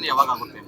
ವಿಸ್ತರಣೆ ಯಾವಾಗ ಆಗುತ್ತೆ?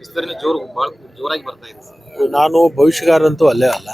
ವಿಸ್ತರಣೆ ಜೋರು ಬಹಳ ಜೋರಾಗಿ ಬರ್ತಾ ಇದೆ ನಾನು ಭವಿಷ್ಯಗಾರಂತೂ ಅಲ್ಲೇ ಅಲ್ಲ.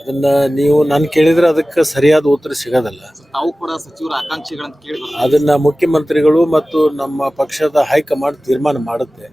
ಅದನ್ನ ನೀವು ನಾನು ಕೇಳಿದ್ರೆ ಅದಕ್ಕೆ ಸರಿಯಾದ ಉತ್ತರ ಸಿಗೋದಲ್ಲ. ತಾವು ಕೂಡ ಸಚಿವರ ಆಕಾಂಕ್ಷೆಗಳನ್ನು ಕೇಳಿ ಅದನ್ನ ಮುಖ್ಯಮಂತ್ರಿಗಳು ಮತ್ತು ನಮ್ಮ ಪಕ್ಷದ ಹೈಕಮಾಂಡ್ ತೀರ್ಮಾನ ಮಾಡುತ್ತೆ.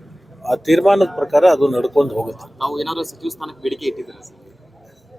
ಆ ತೀರ್ಮಾನದ ಪ್ರಕಾರ ಅದು ನಡ್ಕೊಂಡು ಹೋಗುತ್ತೆ. ನಾವು ಏನಾದ್ರು ಸಚಿವ ಸ್ಥಾನಕ್ಕೆ ಬೇಡಿಕೆ ಇಟ್ಟಿದ್ರೆ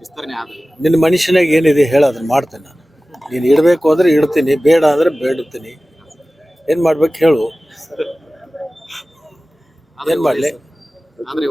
ವಿಸ್ತರಣೆ ಆದ್ರೆ. ನಿನ್ನ ಮನುಷ್ಯನಾಗ ಏನಿದೆ ಹೇಳ ಅದನ್ನ ಮಾಡ್ತೇನೆ ನಾನು. ನೀನು ಇಡಬೇಕು ಅಂದ್ರೆ ಇಡ್ತೀನಿ ಬೇಡ ಅಂದ್ರೆ ಬೇಡುತ್ತೀನಿ. ಏನು ಮಾಡ್ಬೇಕು ಹೇಳು. ಏನ್ ಮಾಡ್ಲಿ?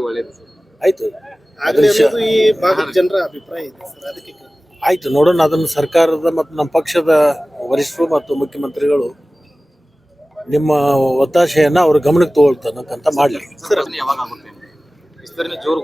ಒಳ್ಳೇದು ಸರ್. ಆಯ್ತು. ಈ ಭಾಗದ ಜನರ ಅಭಿಪ್ರಾಯ ಇದೆ ಸರ್ ಅದಕ್ಕೆ ಕೇಳ್ದೆ. ಆಯ್ತು ನೋಡೋಣ. ಅದನ್ನು ಸರ್ಕಾರದ ಮತ್ತು ನಮ್ಮ ಪಕ್ಷದ ವರಿಷ್ಠರು ಮತ್ತು ಮುಖ್ಯಮಂತ್ರಿಗಳು ನಿಮ್ಮ ಒತ್ತಾಶೆಯನ್ನ ಅವ್ರ ಗಮನಕ್ಕೆ ತಗೊಳ್ತಾನಕ್ಕಂತ ಮಾಡಲಿ. ವಿಸ್ತರಣೆ ಯಾವಾಗ ಆಗುತ್ತೆ? ವಿಸ್ತರಣೆ ಜೋರು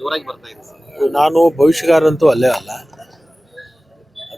ಜೋರಾಗಿ ಬರ್ತಾ ಇದೆ ಸರ್. ನಾನು ಭವಿಷ್ಯಗಾರಂತೂ ಅಲ್ಲೇ ಅಲ್ಲ.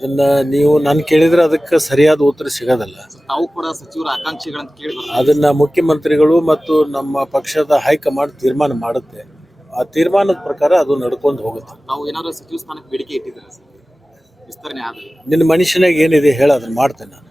ಅದನ್ನ ನೀವು ನಾನು ಕೇಳಿದ್ರೆ ಅದಕ್ಕೆ ಸರಿಯಾದ ಉತ್ತರ ಸಿಗೋದಲ್ಲ. ತಾವು ಕೂಡ ಸಚಿವರ ಆಕಾಂಕ್ಷಿಗಳಂತ ಕೇಳಿ ಅದನ್ನ ಮುಖ್ಯಮಂತ್ರಿಗಳು ಮತ್ತು ನಮ್ಮ ಪಕ್ಷದ ಹೈಕಮಾಂಡ್ ತೀರ್ಮಾನ ಮಾಡುತ್ತೆ. ಆ ತೀರ್ಮಾನದ ಪ್ರಕಾರ ಅದು ನಡ್ಕೊಂಡು ಹೋಗುತ್ತೆ. ತಾವು ಏನಾದ್ರು ಸಚಿವ ಸ್ಥಾನಕ್ಕೆ ಬೇಡಿಕೆ ಇಟ್ಟಿದ್ದೀರಾ ಸರ್? ವಿಸ್ತರಣೆ ಆದರೆ. ನಿನ್ನ ಮನುಷ್ಯನಾಗ ಏನಿದೆ ಹೇಳ ಅದನ್ನ ಮಾಡ್ತೇನೆ ನಾನು.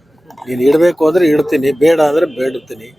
ನೀನು ಇಡಬೇಕು ಅಂದ್ರೆ ಇಡ್ತೀನಿ ಬೇಡ ಅಂದ್ರೆ ಬೇಡುತ್ತೀನಿ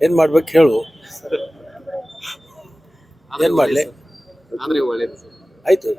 ಏನು ಮಾಡ್ಬೇಕು ಹೇಳು. ಏನ್ ಮಾಡ್ಲಿ? ಆದ್ರೆ ಒಳ್ಳೇದು ಸರ್. ಆಯ್ತು.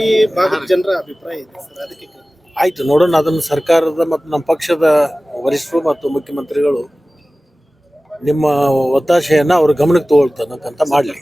ಈ ಭಾಗದ ಜನರ ಅಭಿಪ್ರಾಯ ಇದೆ ಸರ್ ಅದಕ್ಕೆ ಆಯ್ತು ನೋಡೋಣ ಅದನ್ನು ಸರ್ಕಾರದ ಮತ್ತು ನಮ್ಮ ಪಕ್ಷದ ವರಿಷ್ಠರು ಮತ್ತು ಮುಖ್ಯಮಂತ್ರಿಗಳು ನಿಮ್ಮ ಒತ್ತಾಶೆಯನ್ನು ಅವ್ರ ಗಮನಕ್ಕೆ ತಗೊಳ್ತಾನಕ್ಕಂತ ಮಾಡಲಿ.